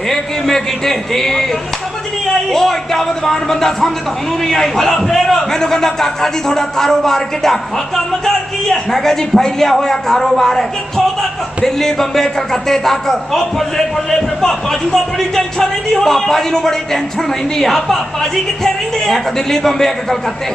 ਇਹ ਕੀ ਮੈਂ ਕੀ ਢੇਤੀ ਗੱਲ ਸਮਝ ਨਹੀਂ ਆਈ। ਉਹ ਏਡਾ ਵਿਦਵਾਨ ਬੰਦਾ ਸਮਝ ਤਾਂ ਉਹਨੂੰ ਨਹੀਂ ਆਈ। ਭਲਾ ਫਿਰ। ਮੈਨੂੰ ਕਹਿੰਦਾ ਕਾਕਾ ਜੀ ਤੁਹਾਡਾ ਕਾਰੋਬਾਰ ਕਿੱਡਾ? ਆ ਕੰਮ ਕਰ ਕੀ ਹੈ? ਮੈਂ ਕਿਹਾ ਜੀ ਫੈਲਿਆ ਹੋਇਆ ਕਾਰੋਬਾਰ ਹੈ। ਕਿੱਥੋਂ ਤੱਕ? ਦਿੱਲੀ ਬੰਬੇ ਕਲਕੱਤੇ ਤੱਕ। ਉਹ ਬੱਲੇ ਬੱਲੇ ਫਿਰ ਪਾਪਾ ਜੀ ਦਾ ਬੜੀ ਟੈਨਸ਼ਨ ਰਹਿੰਦੀ ਹੋਣੀ ਪਾਪਾ ਜੀ ਨੂੰ ਬੜੀ ਟੈਨਸ਼ਨ ਰਹਿੰਦੀ ਆ। ਆ ਪਾਪਾ ਜੀ ਕਿੱਥੇ ਰਹਿੰਦੇ ਆ? ਇੱਕ ਦਿੱਲੀ ਬੰਬੇ ਇੱਕ ਕਲਕੱਤੇ।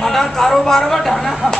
ਸਾਡਾ ਕਾਰੋਬਾਰ ਵੱਡਾ ਨਾ।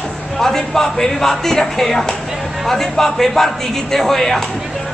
ਅਸੀਂ ਭਾਪੇ ਵੀ ਵਾਧੀ ਰੱਖੇ ਆ। ਅਸੀਂ ਭਾਪੇ ਭਰਤੀ ਕੀਤੇ ਹੋਏ ਆ।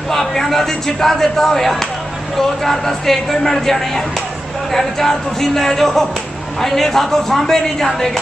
ਭਾਪਿਆਂ ਦਾ ਅਸੀਂ ਚਿੱਟਾ ਦਿੱਤਾ ਹੋਇਆ। ਦੋ ਚਾਰ ਤਾਂ ਸਟੇਜ ਤੋਂ ਹੀ ਮਿਲ ਜਾਣੇ ਆ। ਤਿੰਨ ਚਾਰ ਤੁਸੀਂ ਲੈ ਜਾਓ। ਐਨੇ ਸਾਥੋਂ ਸਾਂਭੇ ਨਹੀਂ ਜਾਂਦੇ ਗੇ।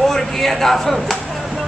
ਹੋਰ ਕੀ ਹੈ ਦੱਸ।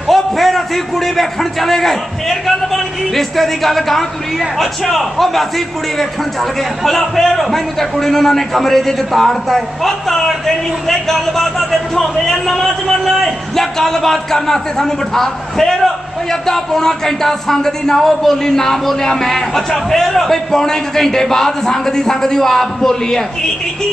ਉਹ ਫਿਰ ਅਸੀਂ ਕੁੜੀ ਵੇਖਣ ਚਲੇ ਗਏ। ਫੇਰ ਗੱਲ ਬਣ ਗਈ। ਰਿਸ਼ਤੇ ਦੀ ਗੱਲ ਗਾਂ ਤੁਰੀ ਹੈ। ਅੱਛਾ। ਉਹ ਮੈਂ ਅਸੀਂ ਕੁੜੀ ਵੇਖਣ ਚੱਲ ਗਏ। ਭਲਾ ਫੇਰ? ਮੈਨੂੰ ਤੇ ਕੁੜੀ ਨੂੰ ਉਹਨਾਂ ਨੇ ਕਮਰੇ 'ਚ ਤਾੜਤਾ ਹੈ। ਉਹ ਤਾੜਦੇ ਨਹੀਂ ਹੁੰਦੇ ਗੱਲਬਾਤਾਂ ਤੇ ਬਿਠਾਉਂਦੇ ਆ ਨਵਾਂ ਜ਼ਮਾਨਾ ਏ ਲੈ ਗੱਲਬਾਤ ਕਰਨ ਵਾਸਤੇ ਸਾਨੂੰ ਬਿਠਾ। ਫੇਰ? ਓਏ ਅੱਧਾ ਪੌਣਾ ਘੰਟਾ ਸੰਗ ਦੀ ਨਾ ਉਹ ਬੋਲੀ ਨਾ ਬੋਲਿਆ ਮੈਂ। ਅੱਛਾ ਫੇਰ? ਬਈ ਪੌਣੇ ਕੁ ਘੰਟੇ ਬਾਅਦ ਸੰਗ ਦੀ ਸੰਗ ਦੀ ਉਹ ਆਪ ਬੋਲੀ ਹੈ। ਕੀ ਕਹਿੰਦੀ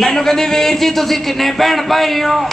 ਮੈਨੂੰ ਕਹਿੰਦੀ ਵੀਰ ਜੀ ਤੁਸੀਂ ਕਿੰਨੇ ਭੈਣ ਭਾਈ ਹੋ?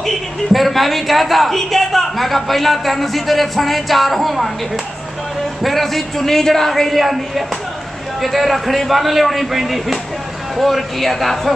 ਉਹ ਕੀ ਕਹਿੰਦੀ ਫਿਰ ਮੈਂ ਵੀ ਕਹਿਤਾ। ਕੀ ਕਹਿਤਾ? ਮੈਂ ਕਿਹਾ ਪਹਿਲਾਂ ਤਿੰਨ ਸੀ ਤੇਰੇ ਸਣੇ ਚਾਰ ਹੋਵਾਂਗੇ। ਫਿਰ ਅਸੀਂ ਚੁੰਨੀ ਚੜਾ ਕੇ ਲਿਆਂਦੀ ਹੈ। ਕਿਤੇ ਰਖੜੀ ਬੰਨ ਲਿਆਉਣੀ ਪੈਂਦੀ ਸੀ। ਹੋਰ ਕੀ ਆ ਦੱਸ?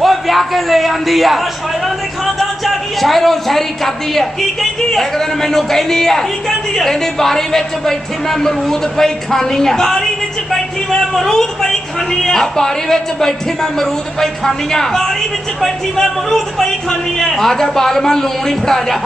ਉਹ ਵਿਆਹ ਕੇ ਲੈ ਆਂਦੀ ਆ। ਆ ਸ਼ਾਇਰਾਂ ਦੇ ਖਾਨਦਾਨ ਚ ਆ ਗਈ ਹੈ ਸ਼ਾਇਰੋ ਸ਼ਾਇਰੀ ਕਰਦੀ ਆ। ਕੀ ਕਹਿੰਦੀ ਹੈ ਇੱਕ ਦਿਨ ਮੈਨੂੰ ਕਹਿੰਦੀ ਆ। ਕੀ ਕਹਿੰਦੀ ਹੈ ਕਹਿੰਦੀ ਬਾਰੀ ਵਿੱਚ ਬੈਠੀ ਮੈਂ ਅਮਰੂਦ ਪਈ ਖਾਣੀ ਆ। ਬਾਰੀ ਵਿੱਚ ਬੈਠੀ ਮੈਂ ਅਮਰੂਦ ਪਈ ਖਾਨੀ ਆ। ਆ ਬਾਰੀ ਵਿੱਚ ਬੈਠੀ ਮੈਂ ਅਮਰੂਦ ਪਈ ਖਾਣੀ ਆ। ਬਾਰੀ ਵਿੱਚ ਬੈਠੀ ਮੈਂ ਅਮਰੂਦ ਪਈ ਖਾਨੀ ਆ। ਆ ਜਾ ਬਾਲਮਾ ਲੂਣ ਹੀ ਫੜਾ ਜਾ।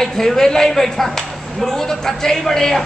ਇੱਥੇ ਵੇਲਾ ਹੀ ਬੈਠਾ। ਅਮਰੂਦ ਕੱਚੇ ਹੀ ਬੜੇ ਆ।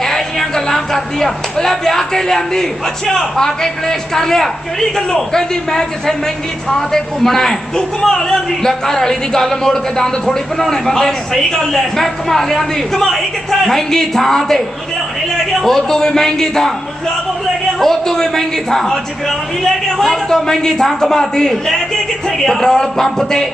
ਇਹ ਜੀਆਂ ਗੱਲਾਂ ਕਰਦੀ ਆ। ਉਹਲੇ ਵਿਆਹ ਕੇ ਲਿਆਂਦੀ। ਅੱਛਾ। ਆ ਕੇ ਕਲੇਸ਼ ਕਰ ਲਿਆ। ਕਿਹੜੀ ਗੱਲੋਂ? ਕਹਿੰਦੀ ਮੈਂ ਕਿਸੇ ਮਹਿੰਗੀ ਥਾਂ ਤੇ ਘੁੰਮਣਾ ਹੈ। ਤੂੰ ਘੁਮਾ ਲਿਆਂਦੀ। ਲੈ ਘਰ ਵਾਲੀ ਦੀ ਗੱਲ ਮੋੜ ਕੇ ਦੰਦ ਥੋੜੀ ਬਣਾਉਣੇ ਬੰਦੇ ਨੇ। ਸਹੀ ਗੱਲ ਹੈ। ਮੈਂ ਘੁਮਾ ਲਿਆਂਦੀ। ਘਮਾਈ ਕਿੱਥੇ? ਮਹਿੰਗੀ ਥਾਂ ਤੇ। ਲੁਧਿਆਣੇ ਲੈ ਗਿਆ ਉਹ ਤੋਂ ਵੀ ਮਹਿੰਗੀ ਥਾਂ। ਮੁੱਲਾਪੁਰ ਲੈ ਗਿਆ ਉਹ ਤੋਂ ਵੀ ਮਹਿੰਗੀ ਥਾਂ। ਅੱਜ ਗ੍ਰਾਮ ਵੀ ਲੈ ਗਿਆ ਸਭ ਹੋਏਗਾ ਤੋਂ ਮਹਿੰਗੀ ਥਾਂ ਘਮਾਤੀ। ਲੈ ਕੇ ਕਿੱਥੇ ਗਿਆ? ਪੈਟਰੋਲ ਪੰਪ ਤੇ।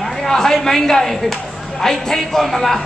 ਮੈਂ ਕਿਹਾ ਆਹ ਹੀ ਮਹਿੰਗਾ ਏ। ਇੱਥੇ ਹੀ ਘੁੰਮ ਲਾ।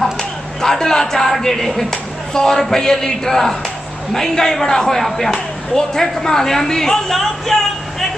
ਕੱਢ ਲਾ ਚਾਰ ਗੇੜੇ। 100 ਰੁਪਏ ਲੀਟਰ ਆ ਮਹਿੰਗਾ ਹੀ ਬੜਾ ਹੋਇਆ ਪਿਆ। ਉੱਥੇ ਕਮਾ ਲਿਆਂਦੀ। ਉਹ ਲਾਂਭ ਜਾ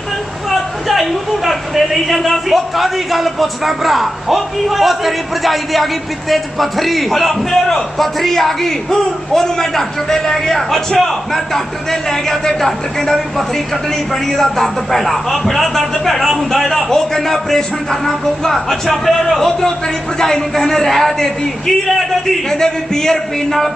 ਭਜਾਈ ਨੂੰ ਤੂੰ ਡਾਕਟਰ ਦੇ ਲਈ ਜਾਂਦਾ ਸੀ। ਉਹ ਕਾਦੀ ਗੱਲ ਪੁੱਛਦਾ ਭਰਾ? ਉਹ ਕੀ ਹੋਇਆ ਉਹ ਤੇਰੀ ਭਰਜਾਈ ਦੇ ਆ ਗਈ ਪਿੱਤੇ 'ਚ ਪਥਰੀ। ਭਲਾ ਫੇਰ। ਪਥਰੀ ਆ ਗਈ। ਉਹਨੂੰ ਮੈਂ ਡਾਕਟਰ ਦੇ ਲੈ ਗਿਆ। ਅੱਛਾ। ਮੈਂ ਡਾਕਟਰ ਦੇ ਲੈ ਗਿਆ ਤੇ ਡਾਕਟਰ ਕਹਿੰਦਾ ਵੀ ਪਥਰੀ ਕੱਢਣੀ ਪੈਣੀ ਇਹਦਾ ਦਰਦ ਆ ਬੜਾ ਦਰਦ ਭੈੜਾ ਹੁੰਦਾ ਇਹਦਾ। ਉਹ ਕਹਿੰਦਾ ਆਪਰੇਸ਼ਨ ਕਰਨਾ ਪਊਗਾ। ਅੱਛਾ ਫੇਰ। ਉਧਰੋਂ ਤੇਰੀ ਭਰਜਾਈ ਨੂੰ ਨੇ ਰਹਿ ਦੇਤੀ ਕੀ ਰਹਿ ਗਈ ਕਹਿੰਦੇ ਵੀ ਬੀਅਰ ਪੀਣ ਨਾਲ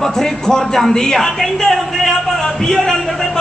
ਪਥਰੀ ਖੁਰ ਜਾਂਦੀ ਆ। ਆ ਕਹਿੰਦੇ ਹੁੰਦੇ ਆ ਪਰ ਬੀਅਰ ਅੰਦਰ ਜਲੰਧਰ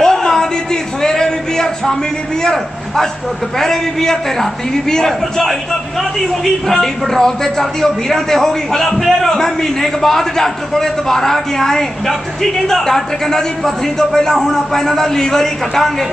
ਉਹ ਮਾਂ ਦੀ ਧੀ ਸਵੇਰੇ ਵੀ ਬੀਅਰ ਸ਼ਾਮੀ ਵੀ ਬੀਅਰ ਅੱਜ ਦੁਪਹਿਰੇ ਵੀ ਬੀਅਰ ਤੇ ਰਾਤੀ ਵੀ ਬੀਅਰ। ਭਰਜਾਈ ਤਾਂ ਬਿਨਾਂ ਦੀ ਹੋ ਗਈ ਭਰਾ। ਗੱਡੀ ਪੈਟਰੋਲ ਤੇ ਚੱਲਦੀ ਉਹ ਵੀਰਾਂ ਤੇ ਹੋ ਗਈ। ਭਲਾ ਫੇਰ। ਮੈਂ ਮਹੀਨੇ ਕੁ ਬਾਅਦ ਡਾਕਟਰ ਕੋਲੇ ਦੁਬਾਰਾ ਗਿਆ ਏ। ਡਾਕਟਰ ਕੀ ਕਹਿੰਦਾ? ਡਾਕਟਰ ਕਹਿੰਦਾ ਜੀ ਪਥਰੀ ਤੋਂ ਪਹਿਲਾਂ ਹੁਣ ਆਪਾਂ ਇਹਨਾਂ ਦਾ ਲੀਵਰ ਹੀ ਕੱਢਾਂਗੇ।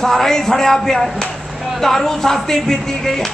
ਸਾਰਾ ਹੀ ਸੜਿਆ ਪਿਆ। ਦਾਰੂ ਸਸਤੀ ਪੀਤੀ ਗਈ।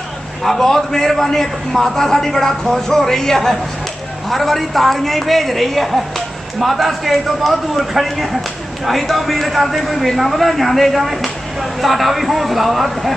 ਆ ਬਹੁਤ ਮਿਹਰਬਾਨੀ ਇੱਕ ਮਾਤਾ ਸਾਡੀ ਬੜਾ ਖੁਸ਼ ਹੋ ਰਹੀ ਹੈ। ਹਰ ਵਾਰੀ ਤਾੜੀਆਂ ਹੀ ਭੇਜ ਰਹੀ ਹੈ। ਮਾਤਾ ਸਟੇਜ ਤੋਂ ਬਹੁਤ ਦੂਰ ਖੜੀ ਹੈ। ਅਸੀਂ ਤਾਂ ਉਮੀਦ ਕਰਦੇ ਕੋਈ ਵੇਲਾ ਵਧਾਈਆਂ ਦੇ ਜਾਵੇ। ਸਾਡਾ ਵੀ ਹੌਸਲਾ ਵੱਧ ਹੈ।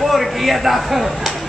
ਹੋਰ ਕੀ ਹੈ ਦੱਸ?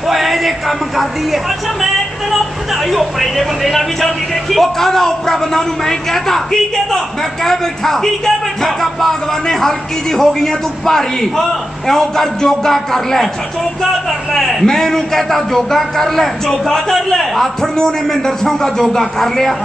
ਉਹ ਇਹ ਜੇ ਕੰਮ ਕਰਦੀ ਹੈ ਅੱਛਾ ਮੈਂ ਇੱਕ ਦਿਨ ਉਹ ਭਰਜਾਈ ਓਪਰੇ ਜੇ ਬੰਦੇ ਨਾਲ ਵੀ ਜਾਂਦੀ ਦੇਖੀ। ਉਹ ਕਾਹਦਾ ਉਪਰਾ ਬੰਦਾ ਨੂੰ ਮੈਂ ਕਹਤਾ? ਕੀ ਕਹਿੰਦਾ ਮੈਂ ਕਹਿ ਬੈਠਾ। ਕੀ ਕਹਿ ਬੈਠਾ? ਮੈਂ ਕਹਾ ਭਾਗਵਾਨੇ ਹਲਕੀ ਜੀ ਹੋ ਗਈਆਂ ਤੂੰ ਭਾਰੀ। ਹਾਂ। ਇਉਂ ਕਰ ਜੋਗਾ ਕਰ ਲੈ। ਅੱਛਾ ਜੋਗਾ ਕਰ ਲੈ। ਮੈਂ ਇਹਨੂੰ ਕਹਤਾ ਜੋਗਾ ਕਰ ਲੈ। ਜੋਗਾ ਕਰ ਲੈ। ਆਥਣ ਨੂੰ ਉਹਨੇ ਮਹਿੰਦਰ ਸਿੰਘ ਦਾ ਜੋਗਾ ਕਰ ਲਿਆ।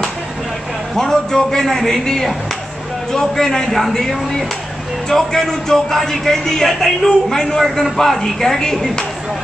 ਹੁਣ ਉਹ ਜੋਗੇ ਨਾਲ ਹੀ ਰਹਿੰਦੀ ਆ। ਜੋਗੇ ਨਾਲ ਹੀ ਜਾਂਦੀ ਆਉਂਦੀ ਜੋਗੇ ਨੂੰ ਜੋਗਾ ਜੀ ਕਹਿੰਦੀ ਆ ਤੈਨੂੰ? ਮੈਨੂੰ ਇੱਕ ਦਿਨ ਭਾਜੀ ਕਹਿ ਗਈ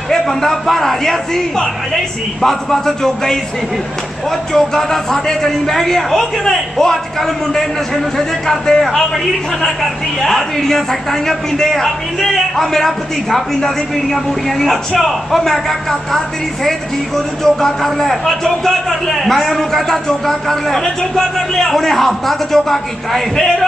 ਇਹ ਬੰਦਾ ਭਾਰਾ ਜਿਹਾ ਸੀ। ਭਾਰਾ ਜਾਈ ਸੀ। ਬਸ ਬਸ ਜੋਗਾ ਹੀ ਸੀ। ਉਹ ਜੋਗਾ ਦਾ ਸਾਡੇ ਗਲੀ ਬਹਿ ਗਿਆ। ਉਹ ਕਿਵੇਂ? ਉਹ ਅੱਜ ਕੱਲ ਮੁੰਡੇ ਨਸ਼ੇ ਨੁਸ਼ੇ ਜੇ ਕਰਦੇ ਆ। ਆ ਬੜੀ ਖਾਨਾ ਕਰਦੀ ਆ। ਆ ਬੀੜੀਆਂ ਸੱਟਾਂ ਪੀਂਦੇ ਆ। ਆ ਪੀਂਦੇ ਆ। ਆ ਮੇਰਾ ਭਤੀਜਾ ਪੀਂਦਾ ਸੀ ਬੀੜੀਆਂ ਬੂੜੀਆਂ ਦੀਆਂ ਅੱਛਾ। ਉਹ ਮੈਂ ਕਿਹਾ ਕਾਕਾ ਤੇਰੀ ਸਿਹਤ ਠੀਕ ਹੋ ਜੂ ਜੋਗਾ ਕਰ ਲੈ। ਆ ਜੋਗਾ ਕਰ ਲੈ। ਮੈਂ ਉਹਨੂੰ ਕਹਤਾ ਜੋਗਾ ਕਰ ਲੈ। ਉਹਨੇ ਜੋਗਾ ਕਰ ਲਿਆ। ਉਹਨੇ ਹਫ਼ਤਾ ਕੁ ਜੋਗਾ ਕੀਤਾ ਏ। ਫੇਰ?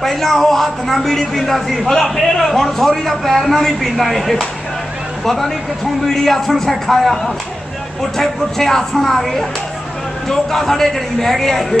ਪਹਿਲਾਂ ਉਹ ਹੱਥ ਨਾਲ ਬੀੜੀ ਪੀਂਦਾ ਸੀ। ਭਲਾ ਫੇਰ? ਹੁਣ ਸੋਰੀ ਦਾ ਪੈਰ ਨਾਲ ਵੀ ਪੀਂਦਾ ਏ। ਪਤਾ ਨਹੀਂ ਕਿੱਥੋਂ ਬੀੜੀ ਆਸਣ ਸਿੱਖ ਆਇਆ। ਪੁੱਠੇ ਪੁੱਠੇ ਆਸਣ ਆ ਗਏ। ਜੋਗਾ ਸਾਡੇ ਜੜੀ ਬਹਿ ਗਿਆ ਇਹ।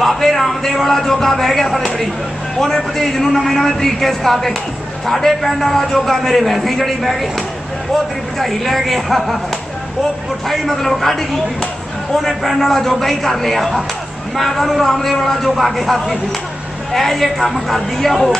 ਬਾਬੇ ਰਾਮਦੇਵ ਵਾਲਾ ਜੋਗਾ ਬਹਿ ਗਿਆ ਸਾਡੇ ਜੜੀ ਉਹਨੇ ਭਤੀਜ ਨੂੰ ਨਵੇਂ ਨਵੇਂ ਤਰੀਕੇ ਸਿਖਾਤੇ। ਸਾਡੇ ਪਿੰਡ ਵਾਲਾ ਜੋਗਾ ਮੇਰੇ ਵੈਸੇ ਹੀ ਜੜੀ ਬਹਿ ਗਿਆ। ਉਹ ਤੇਰੀ ਭਜਾਈ ਲੈ ਗਿਆ। ਉਹ ਪੁੱਠਾ ਹੀ ਮਤਲਬ ਕੱਢ ਗਈ। ਉਹਨੇ ਪਿੰਡ ਵਾਲਾ ਜੋਗਾ ਹੀ ਕਰ ਲਿਆ। ਮੈਂ ਤੁਹਾਨੂੰ ਰਾਮਦੇਵ ਵਾਲਾ ਜੋਗਾ ਕਿਹਾ ਸੀ। ਇਹ ਜੇ ਕੰਮ ਕਰਦੀ ਆ ਉਹ।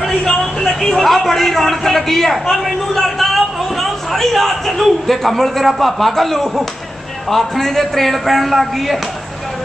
ਬੜੀ ਰੌਣਕ ਲੱਗੀ ਹੋਈ ਆ। ਬੜੀ ਰੌਣਕ ਲੱਗੀ ਆ। ਮੈਨੂੰ ਲੱਗਦਾ ਆ ਪ੍ਰੋਗਰਾਮ ਸਾਰੀ ਰਾਤ ਚੱਲੂ। ਤੇ ਕਮਲ ਤੇਰਾ ਪਾਪਾ ਕੱਲੂ। ਆਥਣੇ ਦੇ ਤਰੇਲ ਪੈਣ ਲੱਗ ਗਈ ਏ।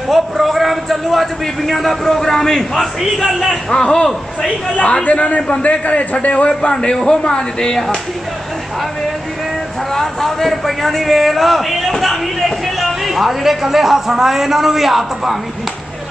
ਉਹ ਪ੍ਰੋਗਰਾਮ ਚੱਲੂ ਅੱਜ ਬੀਬੀਆਂ ਦਾ ਪ੍ਰੋਗਰਾਮ ਏ। ਆ ਸਹੀ ਗੱਲ ਹੈ ਆਹੋ। ਸਹੀ ਗੱਲ ਹੈ ਅੱਜ ਇਹਨਾਂ ਨੇ ਬੰਦੇ ਘਰੇ ਛੱਡੇ ਹੋਏ ਭਾਂਡੇ ਉਹ ਮਾਂਜਦੇ ਆ। ਆ ਵੇਲ ਦੀ ਨੇ ਸਰਦਾਰ ਸਾਹਿਬ ਦੇ ਰੁਪਈਆਂ ਦੀ ਵੇਲ। ਤੇਰੇ ਵਧਾਵੀ ਲੇਖੇ ਲਾਵੀ। ਆ ਜਿਹੜੇ ਕੱਲੇ ਹੱਸਣ ਆਏ ਇਹਨਾਂ ਨੂੰ ਵੀ ਆਦਤ ਪਾਵੀਂ।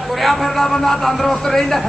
ਤੁਰਿਆ ਫਿਰਦਾ ਬੰਦਾ ਤੰਦਰੁਸਤ ਰਹਿੰਦਾ।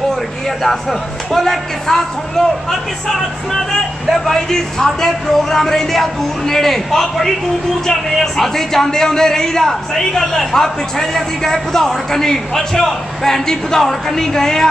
ਹੋਰ ਕੀ ਆ ਦੱਸ। ਉਹ ਲੈ ਕਿੱਸਾ ਸੁਣ ਲੋ ਆ ਕਿੱਸਾ ਸੁਣਾ ਦੇ। ਤੇ ਬਾਈ ਜੀ ਸਾਡੇ ਪ੍ਰੋਗਰਾਮ ਰਹਿੰਦੇ ਆ ਦੂਰ ਨੇੜੇ। ਆ ਬੜੀ ਦੂਰ ਦੂਰ ਜਾਂਦੇ ਅਸੀਂ। ਅਸੀਂ ਜਾਂਦੇ ਆਉਂਦੇ ਰਹੀਦਾ। ਸਹੀ ਗੱਲ ਹੈ। ਆ ਪਿੱਛੇ ਜੇ ਅਸੀਂ ਗਏ ਭਦੌੜ ਕੰਨੀ। ਅੱਛਾ। ਭੈਣ ਜੀ ਭਦੌੜ ਕੰਨੀ ਗਏ ਆ।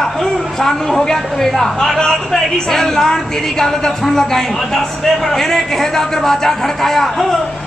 ਸਾਨੂੰ ਹੋ ਗਿਆ ਕਵੇੜਾ ਆ ਰਾਤ ਪੈ ਗਈ ਸਾਨੂੰ। ਲਾਣਤੀ ਦੀ ਗੱਲ ਦੱਸਣ ਲੱਗਾ ਆ ਦੱਸ ਦੇ ਪਰ ਇਹਨੇ ਕਿਸੇ ਦਾ ਦਰਵਾਜ਼ਾ ਖੜਕਾਇਆ।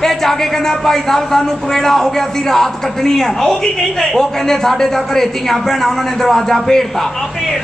ਇਹ ਜਾ ਕੇ ਕਹਿੰਦਾ ਭਾਈ ਸਾਹਿਬ ਸਾਨੂੰ ਕਵੇੜਾ ਹੋ ਗਿਆ ਸੀ ਰਾਤ ਕੱਟਣੀ ਆ। ਆਓ ਕੀ ਕਹਿੰਦੇ ਉਹ ਕਹਿੰਦੇ ਸਾਡੇ ਤਾਂ ਘਰੇ ਧੀਆਂ ਭੈਣਾਂ ਉਹਨਾਂ ਨੇ ਦਰਵਾਜ਼ਾ ਭੇੜਤਾ। ਆ ਭੇਡ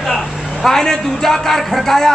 ਆ ਇਹਨੇ ਦੂਜਾ ਘਰ ਖੜਕਾਇਆ।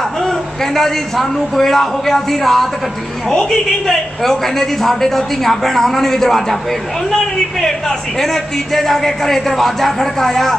ਕਹਿੰਦਾ ਜੀ ਸਾਨੂੰ ਕਵੇੜਾ ਹੋ ਗਿਆ ਸੀ ਰਾਤ ਕੱਟਣੀ ਆ। ਉਹ ਕੀ ਕਹਿੰਦੇ? ਉਹ ਕਹਿੰਦੇ ਜੀ ਸਾਡੇ ਤਾਂ ਧੀਆਂ ਭੈਣਾਂ ਉਹਨਾਂ ਨੇ ਵੀ ਦਰਵਾਜ਼ਾ ਭੇੜ ਲਿਆ। ਉਹਨਾਂ ਨੇ ਵੀ ਭੇਡਦਾ ਸੀ। ਇਹਨੇ ਤੀਜੇ ਜਾ ਕੇ ਘਰੇ ਦਰਵਾਜ਼ਾ ਖੜਕਾਇਆ।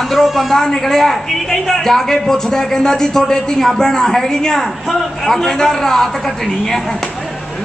ਅੰਦਰੋਂ ਬੰਦਾ ਨਿਕਲਿਆ। ਕੀ ਕਹਿੰਦਾ? ਜਾ ਕੇ ਪੁੱਛਦਾ ਕਹਿੰਦਾ ਜੀ ਤੁਹਾਡੇ ਧੀਆਂ ਭੈਣਾਂ ਹੈਗੀਆਂ? ਹਾਂ, ਆ ਕਹਿੰਦਾ ਰਾਤ ਕੱਟਣੀ ਹੈ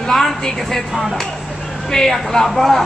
ਲਾਂਤੀ ਕਿਸੇ ਥਾਂ ਦਾ। ਪੇ ਅਕਲਾ ਵਾਲਾ।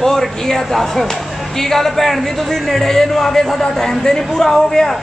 ਹੋਰ ਕੀ ਹੈ ਦੱਸ। ਕੀ ਗੱਲ ਭੈਣ ਜੀ ਤੁਸੀਂ ਨੇੜੇ ਜੇ ਨੂੰ ਆ ਗਏ ਸਾਡਾ ਟਾਈਮ ਤੇ ਨਹੀਂ ਪੂਰਾ ਹੋ ਗਿਆ?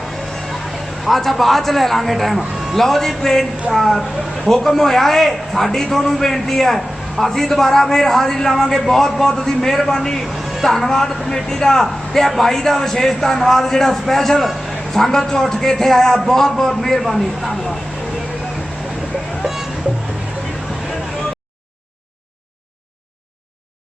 ਅੱਛਾ ਬਾਅਦ ਚ ਲੈ ਲਾਂਗੇ ਟਾਈਮ ਲਓ ਜੀ ਬੇਨ- ਹੁਕਮ ਹੋਇਆ ਏ। ਸਾਡੀ ਤੁਹਾਨੂੰ ਬੇਨਤੀ ਹੈ। ਅਸੀਂ ਦੁਬਾਰਾ ਫੇਰ ਹਾਜ਼ਰੀ ਲਾਵਾਂਗੇ। ਬਹੁਤ ਬਹੁਤ ਤੁਸੀਂ ਮਿਹਰਬਾਨੀ। ਧੰਨਵਾਦ ਕਮੇਟੀ ਦਾ ਤੇ ਇਹ ਬਾਈ ਦਾ ਵਿਸ਼ੇਸ਼ ਧੰਨਵਾਦ ਜਿਹੜਾ ਸਪੈਸ਼ਲ ਸੰਗਤ ਚੋਂ ਉੱਠ ਕੇ ਇੱਥੇ ਆਇਆ। ਬਹੁਤ ਬਹੁਤ ਮਿਹਰਬਾਨੀ। ਧੰਨਵਾਦ।